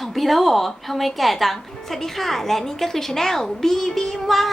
สองปีแล้วเหรอทำไมแก่จัง สวัสดีค่ะ และนี่ก็คือชาแนลบีบีมวา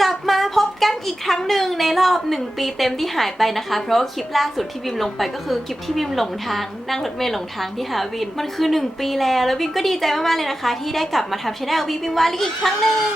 กลับมาพบกันอีกครั้งหนึ่งในรอบ 1 ปีเต็มที่หายไปนะคะ เพราะว่าคลิปล่าสุดที่บิมลงไปก็คือคลิปที่บิมหลงทางนั่งรถเมล์หลงทางที่ฮาวิน มันคือ 1 ปีแล้วแล้วบิมก็ดีใจมากๆเลยนะคะ ที่ได้กลับมาทำชาแนลบีบิมวาลีอีกครั้งหนึ่ง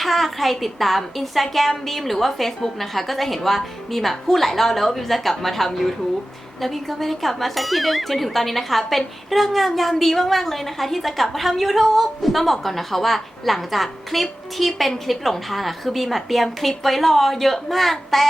ถ้าใครติดตาม Instagram บีมหรือว่า Facebook นะคะ ก็จะเห็นว่าบีมพูดหลายรอบแล้วว่าบีมจะกลับมาทำ YouTube แล้วบิมก็ไม่ได้กลับมาสักทีนึงจนถึงตอนนี้นะคะ เป็นเรื่องงามยามดีมากๆเลยนะคะ ที่จะกลับมาทำ YouTube ต้องบอกก่อนนะคะว่า หลังจากคลิปที่เป็นคลิปหลงทางอะคือบีมอะเตรียมคลิปไว้รอเยอะมากแต่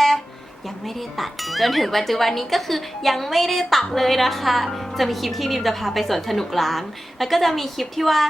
ยังไม่ได้ตัด จนถึงปัจจุบันนี้ก็คือยังไม่ได้ตัดเลยนะคะ จะมีคลิปที่บีมจะพาไปสวนสนุกล้าง แล้วก็จะมีคลิปที่ว่า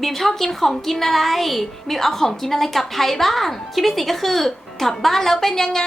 บีมชอบกินของกินอะไร บีมเอาของกินอะไรกลับไทยบ้าง คลิปที่สี่ก็คือกลับบ้านแล้วเป็นยังไง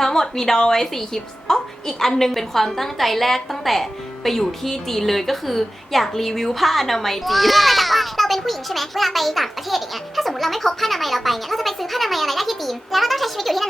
ทั้งหมดมีดอไว้4คลิปอ๋ออีกอันนึงเป็นความตั้งใจแรกตั้งแต่ไปอยู่ที่จีนเลยก็คืออยากรีวิวผ้าอนามัยจีนเนื่องมาจากว่าเราเป็นผู้หญิงใช่ไหมเวลาไปต่างประเทศอย่างเงี้ยถ้าสมมติเราไม่พกผ้าอนามัยเราไปเนี่ยเราจะไปซื้อผ้าอนามัยอะไรได้ที่จีนแล้วเราต้องใช้ชีวิตอยู่ที่นั่น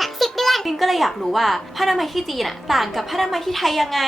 ก็เลยอยากรู้ว่าผ้าอนามัยที่จีนอะต่างกับผ้าอนามัยที่ไทยยังไง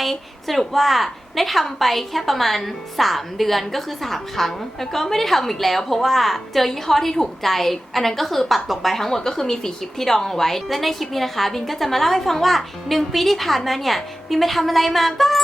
สรุปว่าได้ทำไปแค่ประมาณ 3 เดือนก็คือ 3 ครั้ง แล้วก็ไม่ได้ทำอีกแล้ว เพราะว่าเจอยี่ห้อที่ถูกใจ อันนั้นก็คือปัดตกไปทั้งหมดก็คือมีสีคลิปที่ดองเอาไว้ และในคลิปนี้นะคะ บินก็จะมาเล่าให้ฟังว่า 1 ปีที่ผ่านมาเนี่ยบินไปทำอะไรมาบ้า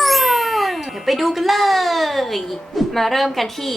ง เดี๋ยวไปดูกันเลย มาเริ่มกันที่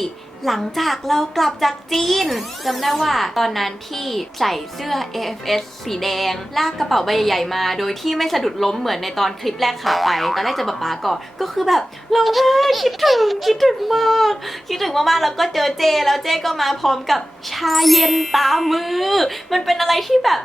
หลังจากเรากลับจากจีนจำได้ว่าตอนนั้นที่ใส่เสื้อ AFS สีแดง ลากกระเป๋าใบใหญ่ๆมา โดยที่ไม่สะดุดล้มเหมือนในตอนคลิปแรกขาไปตอนแรกเจะป๊าป๊าก่อนก็คือแบบเร้องไห้คิดถึงคิดถึงมาก คิดถึงมากๆแล้วก็เจอเจ แล้วเจก็มาพร้อมกับชาเย็นตามมือ มันเป็นอะไรที่แบบ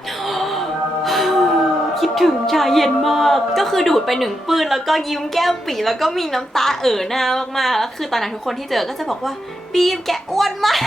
คิดถึงชาเย็นมาก ก็คือดูดไปหนึ่งปืนแล้วก็ยิ้มแก้มปีแล้วก็มีน้ำตาเอ่อหน้ามากๆแล้วคือตอนนั้นทุกคนที่เจอก็จะบอกว่าบีมแกอ้วนมาก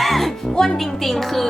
อ้วนจริงๆ คือ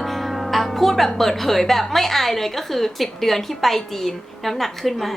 อะพูดแบบเปิดเผยแบบไม่อายเลยก็คือ 10 เดือนที่ไปจีน น้ำหนักขึ้นมา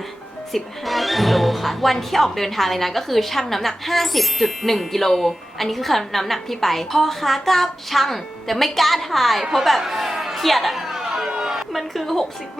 15กิโลค่ะ วันที่ออกเดินทางเลยนะก็คือชั่งน้ำหนัก 50.1กิโลอันนี้คือน้ำหนักที่ไป พอขากลับชั่งแต่ไม่กล้าถ่าย เพราะแบบเครียดอะ มันคือ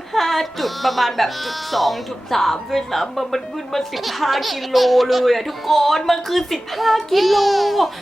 65 จุดประมาณแบบจุด2จุด3ด้วยซ้ำมันมันขึ้นมา 15 กิโลเลยอะทุกคนมันคือ 15 กิโล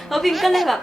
แล้วพิมก็เลยแบบ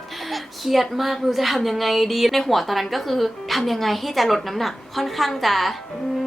เครียดมากไม่รู้จะทำยังไงดีในหัวตอนนั้นก็คือทำยังไงให้จะลดน้ำหนัก ค่อนข้างจะ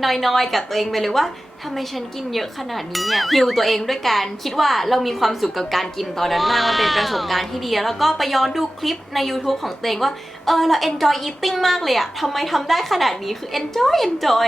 น้อยๆ กับตัวเองไปเลยว่า ทำไมฉันกินเยอะขนาดนี้เนี่ยฮิวตัวเองด้วยการคิดว่าเรามีความสุขกับการกินตอนนั้นมากมันเป็นประสบการณ์ที่ดี แล้วก็ไปย้อนดูคลิปใน YouTube ของตัวเองว่า เออเรา enjoy eating มากเลยอะทำไมทำได้ขนาดนี้คือ enjoy enjoy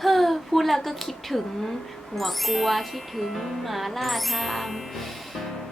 เฮ้อพูดแล้วก็คิดถึงหัวกลัวคิดถึงหมาล่าทาง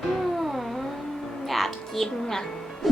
อืมอยากกินอะ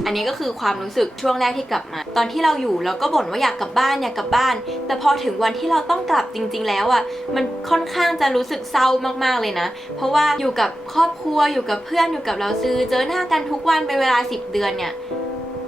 อันนี้ก็คือความรู้สึกช่วงแรกที่กลับมา ตอนที่เราอยู่เราก็บ่นว่าอยากกลับบ้านอยากกลับบ้าน แต่พอถึงวันที่เราต้องกลับจริง ๆ แล้วอะมันค่อนข้างจะรู้สึกเศร้ามากๆเลยนะ เพราะว่าอยู่กับครอบครัวอยู่กับเพื่อนอยู่กับเราซื้อเจอหน้ากันทุกวันเป็นเวลา 10 เดือนเนี่ย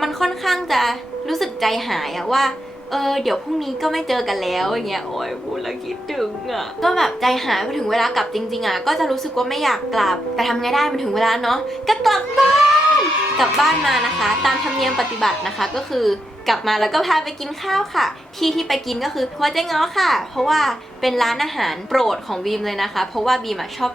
มันค่อนข้างจะรู้สึกใจหายอะว่าเออเดี๋ยวพรุ่งนี้ก็ไม่เจอกันแล้วอย่างเงี้ยโอ้ยพูดแล้วคิดถึงอะก็แบบใจหายพอถึงเวลากลับจริง ๆอะก็จะรู้สึกว่าไม่อยากกลับ แต่ทำไงได้มันถึงเวลาเนาะก็กลับบ้านกลับบ้านมานะคะ ตามธรรมเนียมปฏิบัตินะคะก็คือกลับมาแล้วก็พาไปกินข้าวค่ะ ที่ที่ไปกินก็คือครัวเจ๊ง้อค่ะ เพราะว่าเป็นร้านอาหารโปรดของบีมเลยนะคะ เพราะว่าบีมชอบ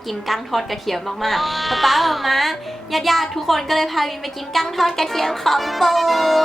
กินกั้งทอดกระเทียมมากๆป๊าป๊ามามาญาติญาติทุกคนก็เลยพาบีมไปกินกั้งทอดกระเทียมของโปร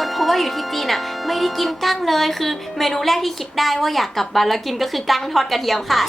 ดเพราะว่าอยู่ที่จีนอะไม่ได้กินกั้งเลยคือ เมนูแรกที่คิดได้ว่าอยากกลับบ้านแล้วกินก็คือกั้งทอดกระเทียมค่ะ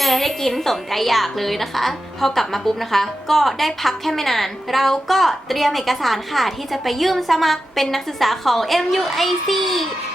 เลยได้กินสมใจอยากเลยนะคะ พอกลับมาปุ๊บนะคะ ก็ได้พักแค่ไม่นาน เราก็เตรียมเอกสารค่ะที่จะไปยื่นสมัครเป็นนักศึกษาของ MUIC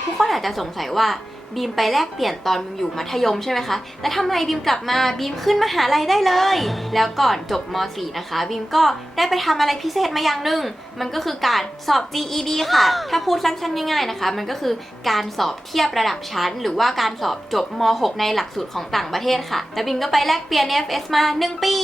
ทุกคนอาจจะสงสัยว่า บีมไปแลกเปลี่ยนตอนบีมอยู่มัธยมใช่ไหมคะแล้วทำไมบีมกลับมาบีมขึ้นมหาลัยได้เลย แล้วก่อนจบม .4 นะคะบีมก็ได้ไปทำอะไรพิเศษมาอย่างหนึ่งมันก็คือการสอบ GED ค่ะ ถ้าพูดสั้นๆง่ายๆนะคะ มันก็คือการสอบเทียบระดับชั้น หรือว่าการสอบจบม .6 ในหลักสูตรของต่างประเทศค่ะ แล้วบิมก็ไปแลกเปลี่ยน FS มา 1 ปี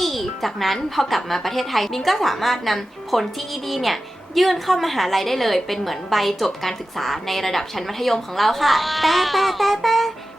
จากนั้นพอกลับมาประเทศไทยบิมก็สามารถนำผล GED เนี่ย ยื่นเข้ามหาลัยได้เลย เป็นเหมือนใบจบการศึกษาในระดับชั้นมัธยมของเราค่ะ แต่แต่แต่แต่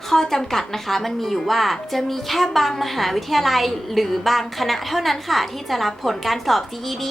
ข้อจำกัดนะคะมันมีอยู่ว่าจะมีแค่บางมหาวิทยาลัย หรือบางคณะเท่านั้นค่ะ ที่จะรับผลการสอบ GED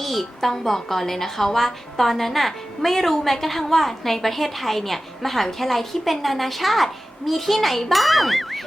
ต้องบอกก่อนเลยนะคะว่า ตอนนั้นน่ะไม่รู้แม้กระทั่งว่าในประเทศไทยเนี่ยมหาวิทยาลัยที่เป็นนานาชาติ มีที่ไหนบ้าง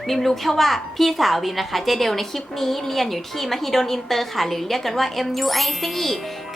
บิมรู้แค่ว่าพี่สาวบิมนะคะเจเดลในคลิปนี้เรียนอยู่ที่มหิดลอินเตอร์ค่ะ หรือเรียกกันว่า MUIC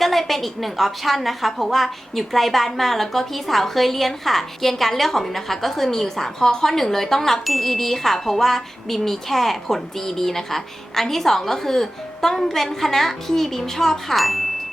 ก็เลยเป็นอีกหนึ่งออปชันนะคะ เพราะว่าอยู่ไกล้บ้านมากแล้วก็พี่สาวเคยเรียนค่ะ เกณฑ์การเลือกของบิมนะคะ ก็คือมีอยู่ 3 ข้อข้อ 1 เลยต้องรับ GED ค่ะ เพราะว่าบิมมีแค่ผล GED นะคะ อันที่ 2 ก็คือต้องเป็นคณะที่บิมชอบค่ะ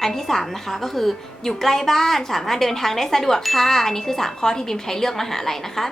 อันที่ 3 นะคะก็คืออยู่ใกล้บ้านสามารถเดินทางได้สะดวกค่ะ อันนี้คือ 3 ข้อที่บิมใช้เลือกมหาลัยนะคะ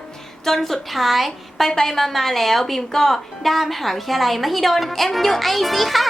จนสุดท้ายไปไปมามาแล้วบิมก็ได้มหาวิทยาลัยมหิดล MUIC ค่ะ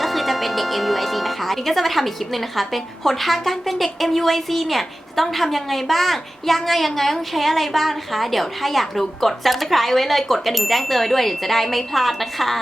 ก็คือจะเป็นเด็ก MUIC นะคะบิมก็จะมาทำอีกคลิปหนึ่งนะคะ เป็นหนทางการเป็นเด็ก MUIC เนี่ยจะต้องทำยังไงบ้าง ยังไงยังไงต้องใช้อะไรบ้างนะคะ เดี๋ยวถ้าอยากรู้กด subscribe ไว้เลยกดกระดิ่งแจ้งเตือนด้วยเดี๋ยวจะได้ไม่พลาดนะคะ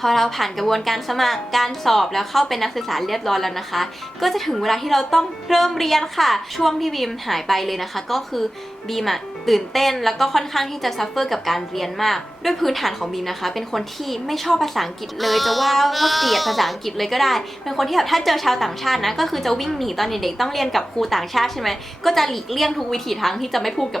พอเราผ่านกระบวนการสมัครการสอบแล้วเข้าเป็นนักศึกษาเรียบร้อยแล้วนะคะ ก็จะถึงเวลาที่เราต้องเริ่มเรียนค่ะ ช่วงที่บีมหายไปเลยนะคะ ก็คือบีมอะตื่นเต้นแล้วก็ค่่อนข้างที่จะซัฟเฟอร์กับการเรียนมาก ด้วยพื้นฐานของบีมนะคะ เป็นคนที่ไม่ชอบภาษาอังกฤษเลยจะว่าว่าเกลียดภาษาอังกฤษเลยก็ได้ เป็นคนที่แบบถ้าเจอชาวต่างชาตินะ ก็คือจะวิ่งหนีตอนเด็กๆต้องเรียนกับครูต่างชาติใช่ไหมก็จะหลีกเลี่ยงทุกวิถีทางที่จะไม่พูดกั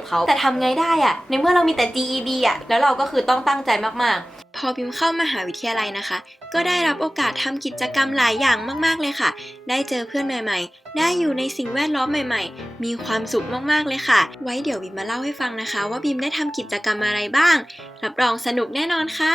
บเขา แต่ทำไงได้อะในเมื่อเรามีแต่ GED อะแล้วเราก็คือต้องตั้งใจมากๆ พอพิมเข้ามหาวิทยาลัยนะคะ ก็ได้รับโอกาสทำกิจกรรมหลายอย่างมากๆเลยค่ะ ได้เจอเพื่อนใหม่ๆ ได้อยู่ในสิ่งแวดล้อมใหม่ๆ มีความสุขมากๆเลยค่ะ ไว้เดี๋ยวบิมมาเล่าให้ฟังนะคะ ว่าบิมได้ทำกิจกรรมอะไรบ้าง รับรองสนุกแน่นอนค่ะ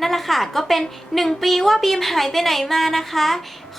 นั่นแหละค่ะก็เป็น 1 ปีว่าบีมหายไปไหนมานะคะ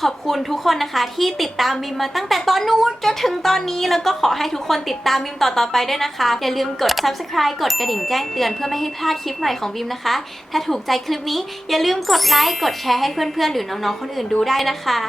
ขอบคุณทุกคนนะคะ ที่ติดตามบีมมาตั้งแต่ตอนนู้นจนถึงตอนนี้แล้วก็ขอให้ทุกคนติดตามบีมต่อๆไปด้วยนะคะ อย่าลืมกด subscribe กดกระดิ่งแจ้งเตือนเพื่อไม่ให้พลาดคลิปใหม่ของบีมนะคะ ถ้าถูกใจคลิปนี้อย่าลืมกดไลค์กดแชร์ให้เพื่อนๆ หรือน้องๆคนอื่นดูได้นะคะ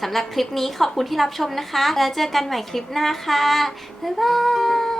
สำหรับคลิปนี้ขอบคุณที่รับชมนะคะ แล้วเจอกันใหม่คลิปหน้าค่ะบ๊ายบาย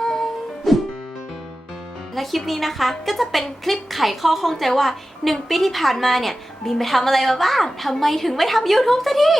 และคลิปนี้นะคะ ก็จะเป็นคลิปไขข้อข้องใจว่า 1 ปีที่ผ่านมาเนี่ยบีมไปทำอะไรมาบ้างทำไมถึงไม่ทำ YouTube สักที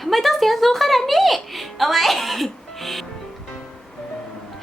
ทำไมต้องเสียสูงขนาดนี้ เอาไหม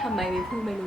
ทำไมบีมพูดไม่รู้